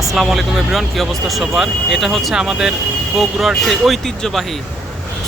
আসসালামু আলাইকুম এভরিওয়ান কী অবস্থা সবার? এটা হচ্ছে আমাদের বগুড়ার সেই ঐতিহ্যবাহী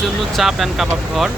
জন্য চাপ অ্যান্ড কাবাব ঘর।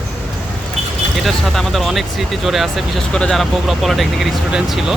এটার সাথে আমাদের অনেক স্মৃতি জড়ে আছে, বিশেষ করে যারা বগুড়া পলিটেকনিকের স্টুডেন্ট ছিল।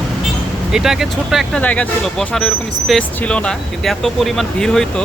এটা আগে ছোট্ট একটা জায়গা ছিল, বসার এরকম স্পেস ছিল না, কিন্তু এত পরিমাণ ভিড় হইতো,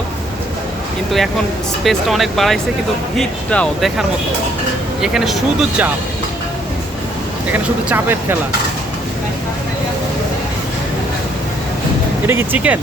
কিন্তু এখন স্পেসটা অনেক বাড়াইছে, কিন্তু ভিড়টাও দেখার মতো। এখানে শুধু চাপ এখানে শুধু চাপের খেলা। এটা কি চিকেন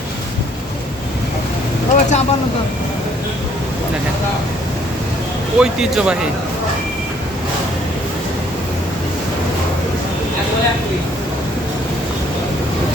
দেখেন ঐতিহ্যবাহী।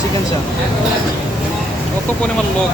চিকেন চা। কত পরিমাণ লোক?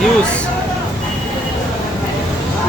হিউজ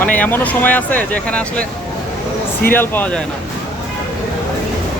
মানে এমনও সময় আছে যে এখানে আসলে সিরিয়াল পাওয়া যায় না।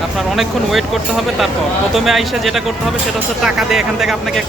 আপনার অনেকক্ষণ ওয়েট করতে হবে, তারপর প্রথমে আইসে যেটা করতে হবে সেটা হচ্ছে টাকা দিয়ে এখান থেকে আপনাকে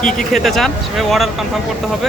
কি কি খেতে চান সেটা অর্ডার কনফার্ম করতে হবে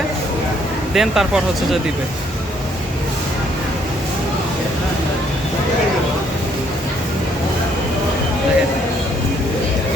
দেন তারপর হচ্ছে যে দিবে।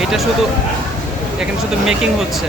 এটা শুধু, এখানে শুধু মেকিং হচ্ছে।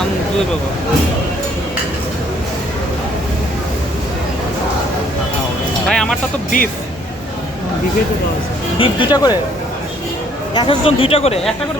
আম বাবা আমারটা তো বিফ বিফ দুটা করে? এক একজন দুইটা করে? একটা করে?